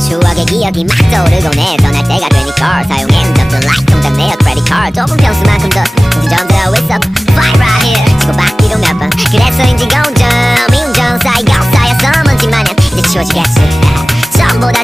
추억의 기억이 막 떠오르고 내 떠날 때가 되니까 사용엔 더 delight 통장 내역 credit card. 좁은 평수만큼 더 공전들 always up. Fly right here. 치고받기로 몇번. 그래서인지 공정 미운정 쌓여 쌓여 써먼지 마냥 이제 치워지겠어 전보다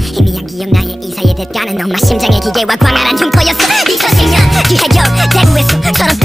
희미한 기억 나의 인사에 대가는 엄마 심장의 기계와 광활한 흉터였어. 미쳐지면 기해요 대구에서 저런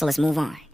So let's move on.